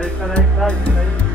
Espera aí, espera aí, aí.